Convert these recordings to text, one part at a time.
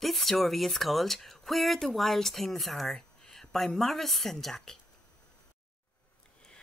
This story is called Where the Wild Things Are by Maurice Sendak.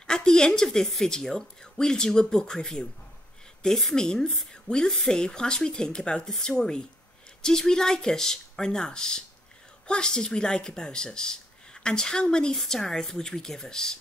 At the end of this video, we'll do a book review. This means we'll say what we think about the story. Did we like it or not? What did we like about it? And how many stars would we give it?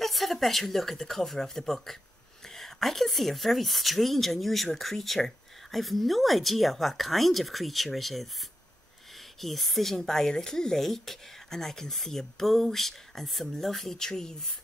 Let's have a better look at the cover of the book. I can see a very strange, unusual creature. I've no idea what kind of creature it is. He is sitting by a little lake and I can see a boat and some lovely trees.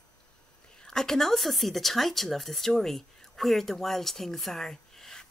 I can also see the title of the story, Where the Wild Things Are,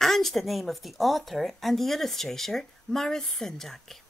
and the name of the author and the illustrator, Maurice Sendak.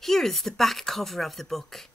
Here's the back cover of the book.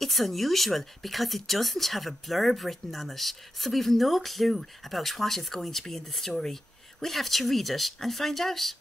It's unusual because it doesn't have a blurb written on it, so we've no clue about what is going to be in the story. We'll have to read it and find out.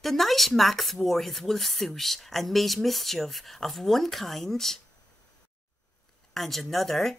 The night Max wore his wolf suit and made mischief of one kind and another,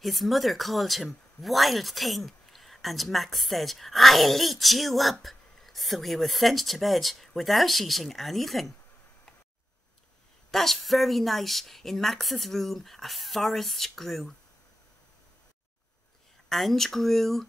his mother called him Wild Thing, and Max said, I'll eat you up. So he was sent to bed without eating anything. That very night in Max's room a forest grew. And grew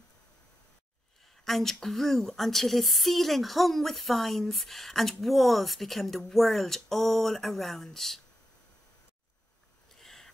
and grew until his ceiling hung with vines and walls became the world all around.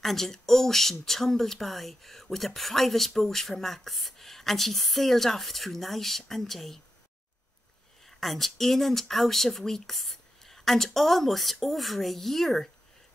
And an ocean tumbled by with a private boat for Max, and he sailed off through night and day. And in and out of weeks, and almost over a year,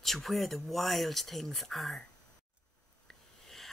to where the wild things are.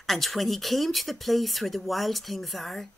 And when he came to the place where the wild things are,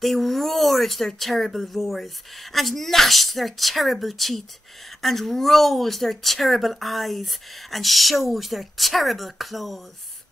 they roared their terrible roars, and gnashed their terrible teeth, and rolled their terrible eyes, and showed their terrible claws.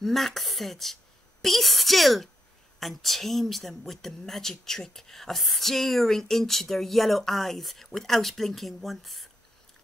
Max said, Be still, and tamed them with the magic trick of staring into their yellow eyes without blinking once.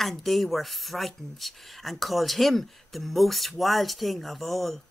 And they were frightened, and called him the most wild thing of all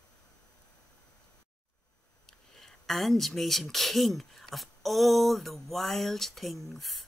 and made him king of all the wild things.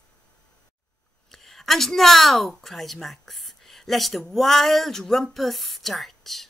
And now, cried Max, let the wild rumpus start.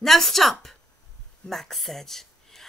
Now stop, Max said,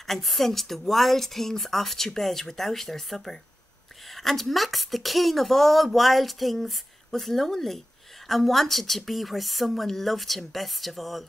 and sent the wild things off to bed without their supper. And Max, the king of all wild things, was lonely and wanted to be where someone loved him best of all.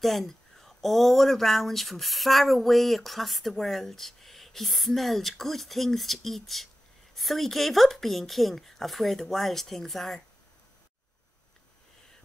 Then, all around from far away across the world, he smelled good things to eat, so he gave up being king of where the wild things are.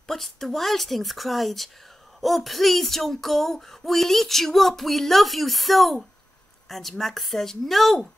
But the wild things cried, Oh, please don't go. We'll eat you up. We love you so. And Max said, No,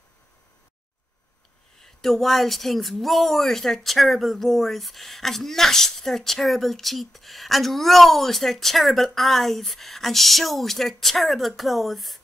the wild things roared their terrible roars, and gnashed their terrible teeth, and rolled their terrible eyes, and showed their terrible claws.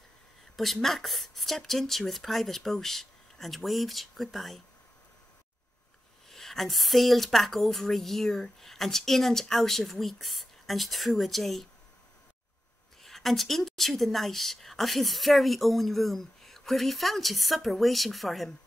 But Max stepped into his private boat and waved goodbye. And sailed back over a year, and in and out of weeks, and through a day. And into the night of his very own room, where he found his supper waiting for him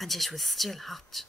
and it was still hot.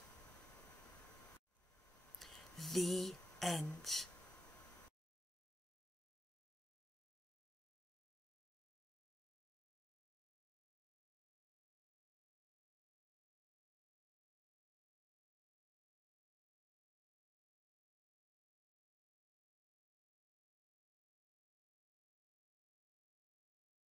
The end.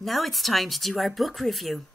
Now it's time to do our book review.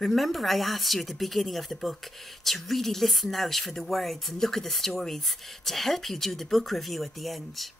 Remember, I asked you at the beginning of the book to really listen out for the words and look at the stories to help you do the book review at the end.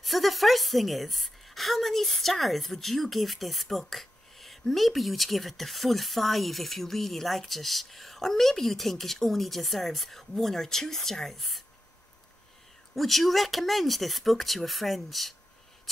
So, the first thing is how many stars would you give this book? Maybe you'd give it the full five if you really liked it, or maybe you think it only deserves one or two stars. Would you recommend this book to a friend?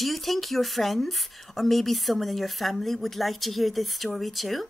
Do you think your friends or maybe someone in your family would like to hear this story too?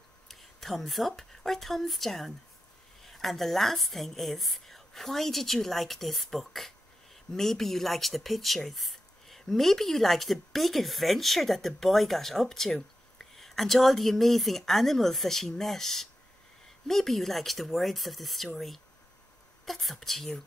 Thumbs up or thumbs down? And the last thing is, why did you like this book? Maybe you liked the pictures. Maybe you liked the big adventure that the boy got up to and all the amazing animals that he met. Maybe you liked the words of the story. That's up to you.